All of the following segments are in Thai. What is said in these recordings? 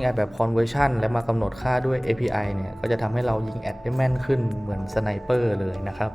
งแอดแบบ conversion และมากำหนดค่าด้วย API เนี่ยก็จะทำให้เรายิงแอดได้แม่นขึ้นเหมือนสไนเปอร์เลยนะครับ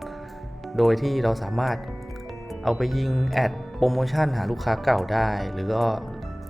โดยที่เราสามารถเอาไปยิงแอดโปรโมชั่นหาลูกค้าเก่าได้ หรือก็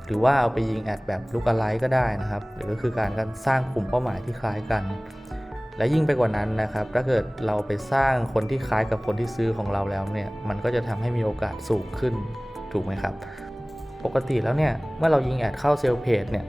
หรือว่าเอาไปยิงแอดแบบลูกอะไรก็ได้นะครับ หรือก็คือการการสร้างกลุ่มเป้าหมายที่คล้ายกัน และยิ่งไปกว่านั้นนะครับ ถ้าเกิดเราไปสร้างคนที่คล้ายกับคนที่ซื้อของเราแล้วเนี่ย มันก็จะทำให้มีโอกาสสูงขึ้น ถูกไหมครับ ปกติแล้วเนี่ย เมื่อเรายิงแอดเข้าเซลล์เพจเนี่ย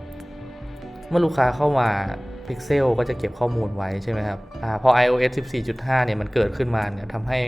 เมื่อลูกค้าเข้ามา Pixel ก็จะเก็บข้อมูลไว้ใช่ไหมครับอพอ iOS 14.5 เนี่ยมันเกิดขึ้นมาเนี่ยทำให้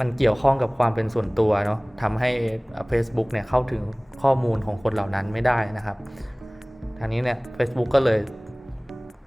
มันเกี่ยวข้องกับความเป็นส่วนตัวเนาะทำให้ Facebook เนี่ยเข้าถึงข้อมูลของคนเหล่านั้นไม่ได้นะครับทางนี้เนี่ย Facebook ก็เลย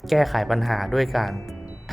แก้ไขปัญหาด้วยการ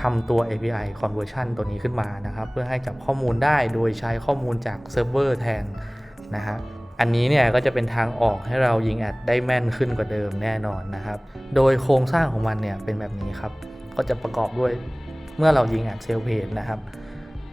ทำตัว API conversion ตัวนี้ขึ้นมานะครับ เพื่อให้จับข้อมูลได้โดยใช้ข้อมูลจากเซิร์ฟเวอร์แทนนะฮะ อันนี้เนี่ยก็จะเป็นทางออกให้เรายิงแอดได้แม่นขึ้นกว่าเดิมแน่นอนนะครับ โดยโครงสร้างของมันเนี่ยเป็นแบบนี้ครับ ก็จะประกอบด้วยเมื่อเรายิงแอดเซลเพจนะครับ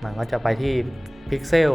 มันก็จะไปที่ Pixel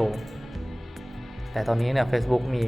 แต่ตอนนี้เนี่ย Facebook มี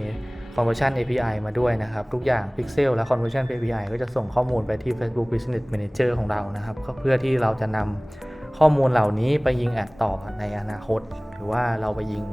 Conversion API มาด้วยนะครับ ทุกอย่าง Pixel และ Conversion API ก็จะส่งข้อมูลไปที่ Facebook Business Manager ของเรานะครับ ก็เพื่อที่เราจะนำข้อมูลเหล่านี้ไปยิงแอดต่อในอนาคต หรือว่าเราไปยิง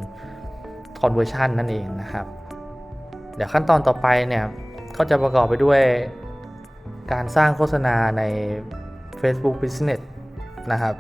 Conversion นั่นเองนะครับ เดี๋ยวขั้นตอนต่อไปเนี่ยก็จะประกอบไปด้วยการสร้างโฆษณาใน Facebook Business นะครับ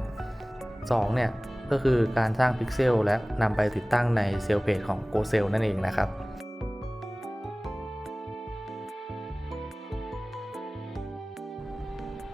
2เนี่ยก็คือการสร้าง Pixel และนำไปติดตั้งในเซลล์เพจของ Go s e l นั่นเองนะครับ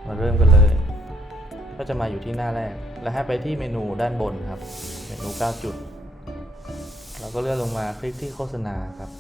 มาเริ่มกันเลย ก็จะมาอยู่ที่หน้าแรก และให้ไปที่เมนูด้านบนครับ เมนู 9 จุดเราก็เลื่อนลงมาคลิกที่โฆษณาครับ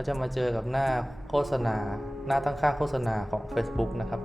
ก็จะมาเจอกับหน้าโฆษณา หน้าตั้งค่าโฆษณาของ Facebook นะครับ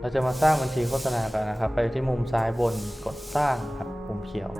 เราจะมาสร้างบัญชีโฆษณากันนะครับ ไปที่มุมซ้ายบนกดสร้างครับปุ่มเขียว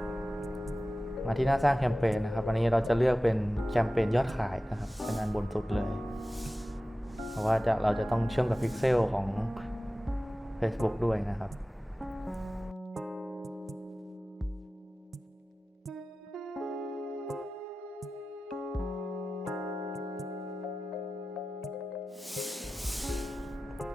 มาที่หน้าสร้างแคมเปญนะครับ วันนี้เราจะเลือกเป็นแคมเปญยอดขายนะครับ เป็นอันบนสุดเลย เพราะว่าจะเราจะต้องเชื่อมกับพิกเซลของ Facebook ด้วยนะครับ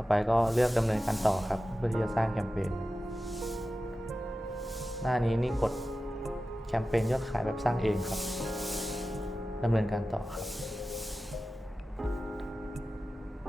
ต่อไปก็เลือกดำเนินการต่อครับ เพื่อที่จะสร้างแคมเปญหน้านี้นี่กดแคมเปญยอดขายแบบสร้างเองครับดำเนินการต่อครับ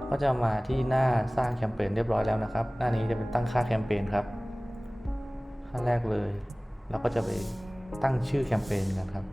ก็จะมาที่หน้าสร้างแคมเปญเรียบร้อยแล้วนะครับ หน้านี้จะเป็นตั้งค่าแคมเปญครับขั้นแรกเลย เราก็จะไปตั้งชื่อแคมเปญกันครับ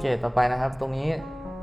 เคต่อไปนะครับตรงนี้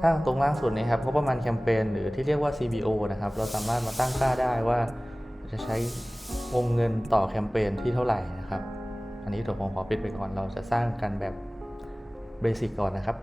ข้างตรงล่างสุดนี้ครับงบประมาณแคมเปญหรือที่เรียกว่า CBO นะครับเราสามารถมาตั้งค่าได้ว่าจะใช้วงเงินต่อแคมเปญที่เท่าไหร่นะครับ อันนี้เดี๋ยวผมขอปิดไปก่อนเราจะสร้างกันแบบเบสิกก่อนนะครับ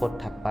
กดถัดไป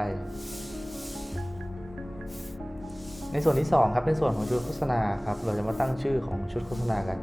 ในส่วนที่ 2 ครับในส่วนของชุดโฆษณาครับเราจะมาตั้งชื่อของชุดโฆษณากัน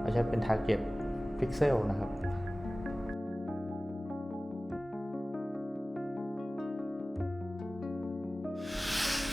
เราใช้เป็น target pixel นะครับ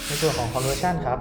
ในส่วนของ conversion ครับ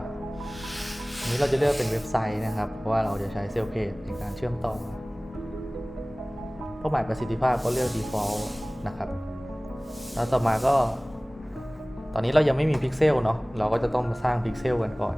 อันนี้เราจะเลือกเป็นเว็บไซต์นะครับ เพราะว่าเราจะใช้เซลเพจในการเชื่อมต่อเป้าหมายประสิทธิภาพก็เลือก default นะครับ แล้วต่อมาก็ ตอนนี้เรายังไม่มีพิกเซลเนาะ เราก็จะต้องมาสร้างพิกเซลกันก่อน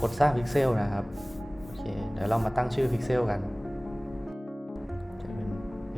กดสร้างพิกเซลนะครับ โอเค เดี๋ยวเรามาตั้งชื่อพิกเซลกัน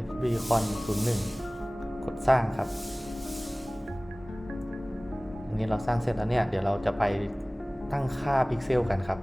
fbcon 01 กดสร้างครับอันนี้เราสร้างเสร็จแล้วเนี่ย เดี๋ยวเราจะไปตั้งค่าพิกเซลกันครับ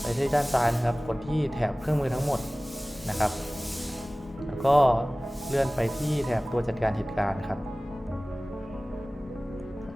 ไปที่ด้านซ้ายนะครับ กดที่แถบเครื่องมือทั้งหมดนะครับ แล้วก็เลื่อนไปที่แถบตัวจัดการเหตุการณ์ครับ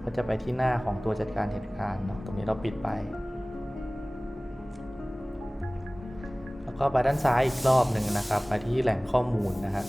ก็จะไปที่หน้าของตัวจัดการเหตุการณ์เนาะ ตรงนี้เราปิดไป ก็ไปด้านซ้ายอีกรอบหนึ่งนะครับไปที่แหล่งข้อมูลนะครับ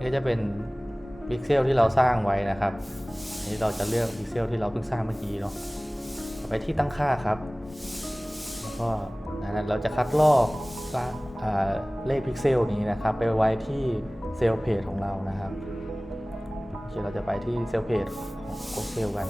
นี่จะเป็นพิกเซลที่เราสร้างไว้นะครับอันนี้เราจะเลือกพิกเซลที่เราเพิ่งสร้างเมื่อกี้เนาะไปที่ตั้งค่าครับ แล้วก็นะเราจะคัดลอกละอ่าเลขพิกเซลนี้นะครับ ไปไว้ที่เซลล์เพจของเรานะครับโอเคเราจะไปที่เซลล์เพจของโกเซลกัน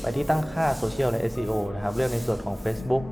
ไปที่ตั้งค่าโซเชียลและ SEO นะครับ เลือกในส่วนของ Facebook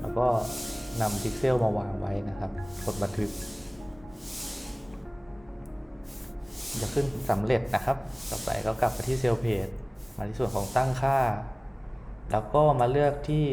แล้วก็นำพิกเซลมาวางไว้นะครับกดบันทึก จะขึ้นสำเร็จนะครับ ต่อไปก็กลับไปที่เซลล์เพจมาที่ส่วนของตั้งค่า แล้วก็มาเลือกที่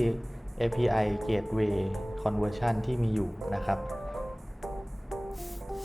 API Gateway Conversion ที่มีอยู่นะครับ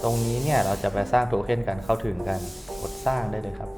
ตรงนี้เนี่ยเราจะไปสร้างโทเค็นกันเข้าถึงกัน กดสร้างได้เลยครับ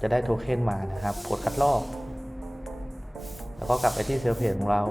จะได้โทเค็นมานะครับกดคัดลอก แล้วก็กลับไปที่เซลล์เพจของเรา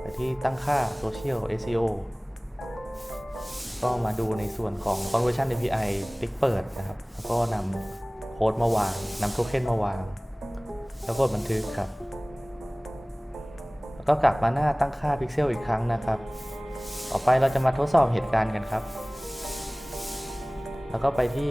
ไปที่ตั้งค่า Social SEO ก็มาดูในส่วนของ conversion API ติ๊กเปิดนะครับ แล้วก็นำโค้ดมาวางนำโทเค็นมาวาง แล้วกดบันทึกครับ แล้วก็กลับมาหน้าตั้งค่าพิกเซลอีกครั้งนะครับ ต่อไปเราจะมาทดสอบเหตุการณ์กันครับ แล้วก็ไปที่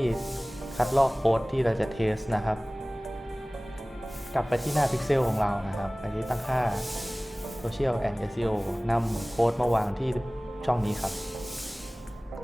คัดลอกโค้ดที่เราจะเทสนะครับ กลับไปที่หน้าพิกเซลของเรานะครับไปที่ตั้งค่า Social and SEO นำโค้ดมาวางที่ช่องนี้ครับ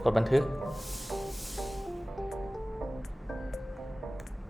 กดบันทึก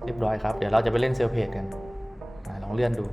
เรียบร้อยครับ เดี๋ยวเราจะไปเล่นเซลเพจกันอลองเลื่อนดู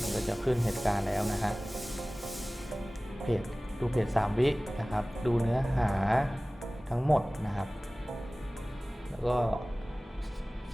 มันก็จะขึ้นเหตุการณ์แล้วนะฮะเพจดูเพจ3วินะครับ ดูเนื้อหา ทั้งหมดนะครับ แล้วก็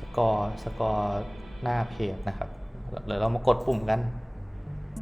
สกอร์สกอร์หน้าเพจนะครับเดี๋ยวเรามากดปุ่มกัน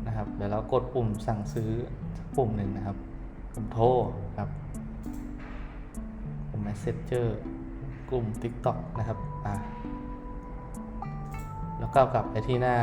นะครับ เดี๋ยวเรากดปุ่มสั่งซื้อปุ่มหนึ่งนะครับ ปุ่มโทรครับ ปุ่ม Messenger กลุ่ม TikTok นะครับ อ่า แล้วก็กลับไปที่หน้า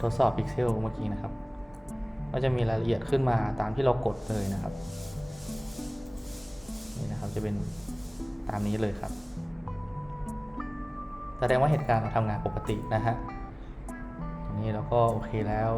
ทดสอบ Pixel เมื่อกี้นะครับ ก็จะมีรายละเอียดขึ้นมาตามที่เรากดเลยนะครับ นี่นะครับจะเป็นตามนี้เลยครับ แสดงว่าเหตุการณ์เราทำงานปกตินะฮะทีนี้เราก็โอเคแล้ว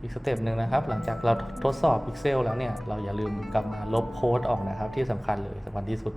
อีกสเต็ปหนึ่งนะครับ หลังจากเราทดสอบ Pixel แล้วเนี่ย เราอย่าลืมกลับมาลบโค้ดออกนะครับ ที่สำคัญเลยสำคัญที่สุด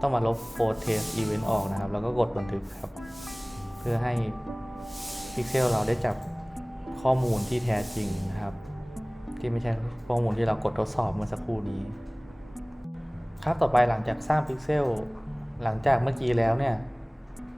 ต้องมาลบโค้ดเทสอีเวนต์ออกนะครับ แล้วก็กดบันทึกครับ เพื่อให้ Pixel เราได้จับ ข้อมูลที่แท้จริงนะครับ ที่ไม่ใช่ข้อมูลที่เรากดทดสอบเมื่อสักครู่นี้ ครับต่อไปหลังจากสร้าง Pixel หลังจากเมื่อกี้แล้วเนี่ย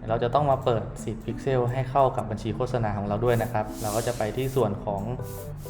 เราจะต้องมาเปิดสิทธิ์พิกเซลให้เข้ากับบัญชีโฆษณาของเราด้วยนะครับ เราก็จะไปที่ส่วนของ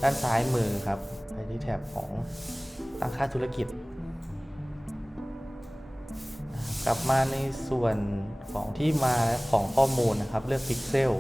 ด้านซ้ายมือครับ ไปที่แถบของตั้งค่าธุรกิจ กลับมาในส่วนของที่มาของข้อมูลนะครับ เลือกพิกเซล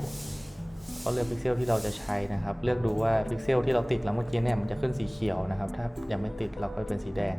ก็เลือกพิกเซลที่เราจะใช้นะครับ เลือกดูว่าพิกเซลที่เราติดแล้วเมื่อกี้เนี่ยมันจะขึ้นสีเขียวนะครับ ถ้ายังไม่ติดเราก็เป็นสีแดง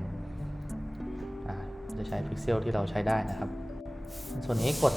จะใช้พิกเซลที่เราใช้ได้นะครับ ส่วนนี้กด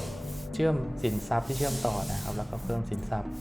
เชื่อมสินทรัพย์ที่เชื่อมต่อนะครับ แล้วก็เพิ่มสินทรัพย์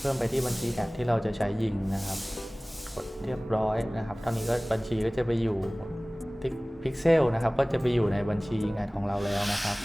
เพิ่มไปที่บัญชีแอดที่เราจะใช้ยิงนะครับ กดเรียบร้อยนะครับตอนนี้ก็บัญชีก็จะไปอยู่พิกเซลนะครับ ก็จะไปอยู่ในบัญชียิงแอดของเราแล้วนะครับ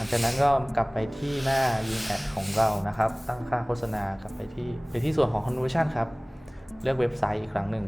ลังจากนั้นก็กลับไปที่หน้ายิงแอดของเรานะครับ ตั้งค่าโฆษณากลับไปที่ไปที่ส่วนของ conversion ครับ เลือกเว็บไซต์อีกครั้งหนึ่ง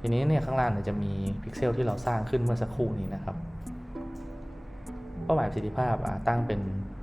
ทีนี้เนี่ยข้างล่างเนี่ยจะมีพิกเซลที่เราสร้างขึ้นเมื่อสักครู่นี้นะครับเป้าหมายประสิทธิภาพตั้งเป็น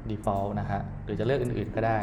default นะฮะหรือจะเลือกอื่นๆก็ได้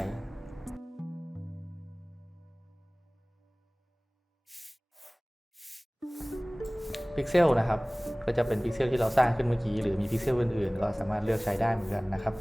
พิกเซลนะครับ ก็จะเป็นพิกเซลที่เราสร้างขึ้นเมื่อกี้ หรือมีพิกเซลอื่นๆก็สามารถเลือกใช้ได้เหมือนกันนะครับ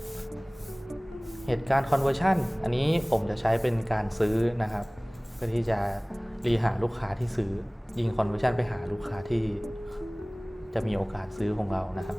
เหตุการณ์ conversion อันนี้ผมจะใช้เป็นการซื้อนะครับ เพื่อที่จะรีหาลูกค้าที่ซื้อ ยิง conversion ไปหาลูกค้าที่จะมีโอกาสซื้อของเรานะครับ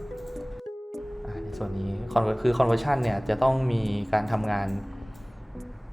ในส่วนนี้ conver- คือ conversion เนี่ยจะต้องมีการทำงาน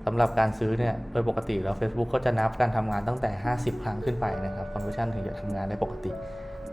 สำหรับการซื้อเนี่ยโดยปกติแล้ว Facebook ก็จะนับการทำงานตั้งแต่ 50 ครั้งขึ้นไปนะครับ conversion ถึงจะทำงานได้ปกติ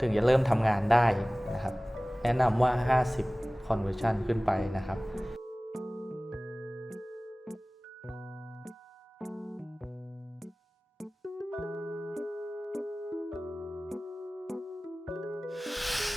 ถึงจะเริ่มทำงานได้นะครับ แนะนำว่า 50 conversion ขึ้นไปนะครับ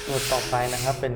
ส่วนต่อไปนะครับเป็น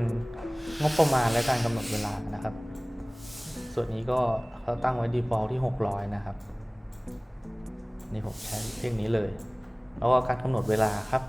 งบประมาณและการกำหนดเวลานะครับ ส่วนนี้ก็เขาตั้งไว้ default ที่ 600 นะครับ นี่ผมใช้เทคนี้เลย แล้วก็การกำหนดเวลาครับ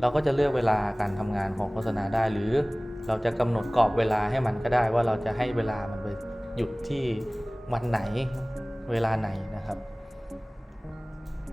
เราก็จะเลือกเวลาการทำงานของโฆษณาได้ หรือเราจะกำหนดกรอบเวลาให้มันก็ได้ว่าเราจะให้เวลามันไปหยุดที่วันไหนเวลาไหนนะครับ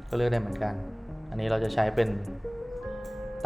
ก็เลือกได้เหมือนกัน อันนี้เราจะใช้เป็น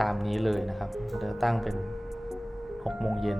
ตามนี้เลยนะครับเราจะตั้งเป็น6โมงเย็น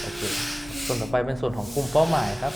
โอเคส่วนต่อไปเป็นส่วนของกลุ่มเป้าหมายครับ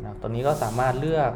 นะครับตอนนี้ก็สามารถเลือก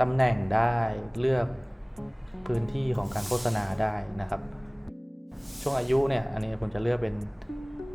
ตำแหน่งได้เลือก พื้นที่ของการโฆษณาได้นะครับ ช่วงอายุเนี่ยอันนี้ผมจะเลือกเป็น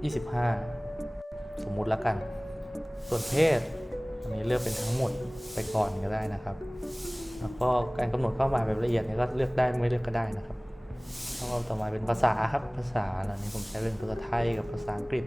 25 สมมุติแล้วกัน ส่วนเพศอันนี้เลือกเป็นทั้งหมดไปก่อนก็ได้นะครับ แล้วก็การกำหนดเป้าหมายแบบละเอียดเนี่ยก็เลือกได้ไม่เลือกก็ได้นะครับแล้วก็ต่อมาเป็นภาษาครับภาษาอันนี้ผมใช้เป็นภาษาไทยกับภาษาอังกฤษ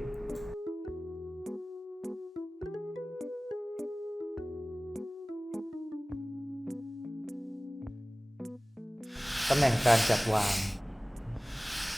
ตำแหน่งการจัดวาง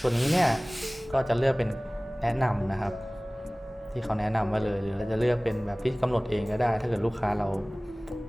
ส่วนนี้เนี่ยก็จะเลือกเป็นแนะนำนะครับ ที่เขาแนะนำมาเลย หรือเราจะเลือกเป็นแบบที่กำหนดเองก็ได้ ถ้าเกิดลูกค้าเรา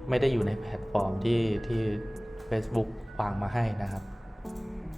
ไม่ได้อยู่ในแพลตฟอร์มที่ที่ Facebook วางมาให้นะครับ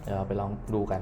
เดี๋ยวเราไปลองดูกัน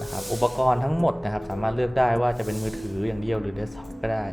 นะครับอุปกรณ์ทั้งหมดนะครับ สามารถเลือกได้ว่าจะเป็นมือถืออย่างเดียวหรือเดสก์ท็อปก็ได้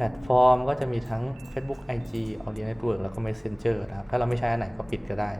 แพลตฟอร์มก็จะมีทั้ง Facebook IG Audio Network แล้วก็ Messenger นะครับ ถ้าเราไม่ใช้อันไหนก็ปิดก็ได้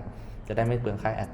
จะได้ไม่เปลืองค่าแอด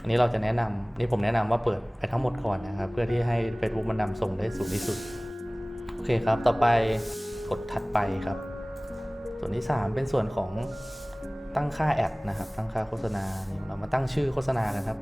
อันนี้เราจะแนะนำนี่ผมแนะนำว่าเปิดไปทั้งหมดก่อนนะครับ เพื่อที่ให้ Facebook มันนำส่งได้สูงที่สุด โอเคครับ ต่อไปกดถัดไปครับ ส่วนที่ 3 เป็นส่วนของตั้งค่าแอดนะครับ ตั้งค่าโฆษณานี่เรามาตั้งชื่อโฆษณากันครับ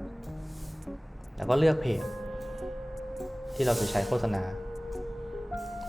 แล้วก็เลือกเพจที่เราจะใช้โฆษณา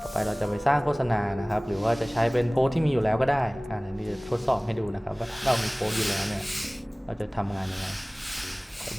ต่อไปเราจะไปสร้างโฆษณานะครับ หรือว่าจะใช้เป็นโพสที่มีอยู่แล้วก็ได้อ่าเดี๋ยวนี้จะทดสอบให้ดูนะครับ ว่าถ้าเรามีโพสอยู่แล้วเนี่ยเราจะทำงานยังไง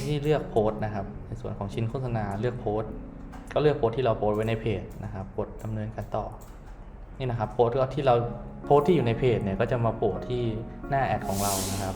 ที่เลือกโพสนะครับ ในส่วนของชิ้นโฆษณาเลือกโพสก็เลือกโพสที่เราโพสไว้ในเพจนะครับกดดำเนินการต่อนี่นะครับโพสก็ที่เราโพสที่อยู่ในเพจเนี่ยก็จะมาโผล่ที่หน้าแอดของเรานะครับ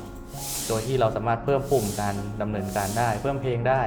โดยที่เราสามารถเพิ่มปุ่มการดำเนินการได้ เพิ่มเพลงได้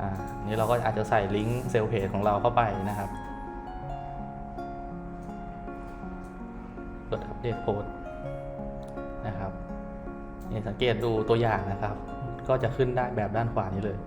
อ่านี่เราก็อาจจะใส่ลิงก์เซลล์เพจของเราเข้าไปนะครับ กดอัปเดตโพสต์นะครับนี่สังเกตดูตัวอย่างนะครับ ก็จะขึ้นได้แบบด้านขวานี้เลย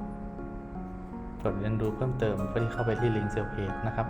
กดเรียนรู้เพิ่มเติมเพื่อที่เข้าไปที่ลิงก์เซลเพจนะครับ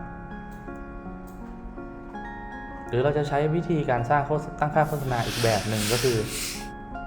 หรือเราจะใช้วิธีการสร้างตั้งค่าโฆษณาอีกแบบหนึ่งก็คือ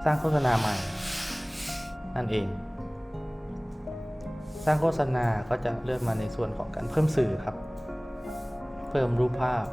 สร้างโฆษณาใหม่ นั่นเอง สร้างโฆษณาก็จะเลือกมาในส่วนของการเพิ่มสื่อครับ เพิ่มรูปภาพ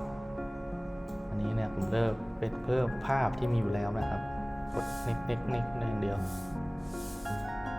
นี้เนี่ยผมเลือกเป็นเพิ่มภาพที่มีอยู่แล้วนะครับ กดนิกนิกนิกนึงเดียว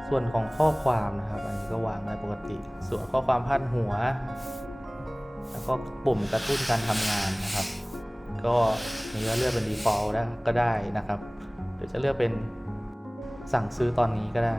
ส่วนของข้อความนะครับ อันนี้ก็วางได้ปกติ ส่วนข้อความพาดหัว แล้วก็ปุ่มกระตุ้นการทำงานนะครับ ก็นี่ก็เลือกเป็น default ได้ก็ได้นะครับ หรือจะเลือกเป็นสั่งซื้อตอนนี้ก็ได้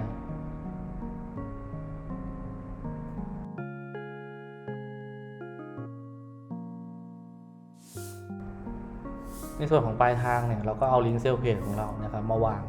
ในส่วนของปลายทางเนี่ยเราก็เอาลิงก์เซลล์เพจของเรานะครับมาวาง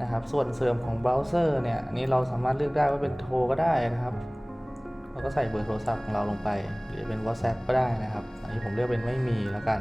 นะครับส่วนเสริมของเบราว์เซอร์เนี่ยอันนี้เราสามารถเลือกได้ว่าเป็นโทรก็ได้นะครับ เราก็ใส่เบอร์โทรศัพท์ของเราลงไป หรือเป็น WhatsApp ก็ได้นะครับ อันนี้ผมเลือกเป็นไม่มีแล้วกัน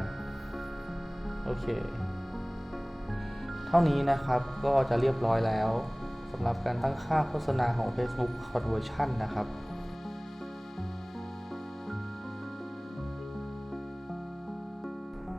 โอเค เท่านี้นะครับก็จะเรียบร้อยแล้วสำหรับการตั้งค่าโฆษณาของ Facebook Conversion นะครับ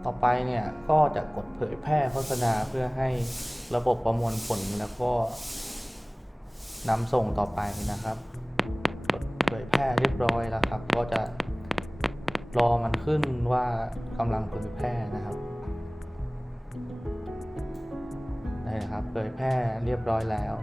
ต่อไปเนี่ยก็จะกดเผยแพร่โฆษณาเพื่อให้ระบบประมวลผลแล้วก็นำส่งต่อไปนะครับ กดเผยแพร่เรียบร้อยแล้วครับ ก็จะรอมันขึ้นว่ากำลังเผยแพร่นะครับนี่นะครับเผยแพร่เรียบร้อยแล้ว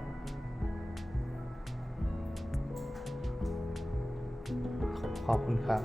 ขอบคุณครับ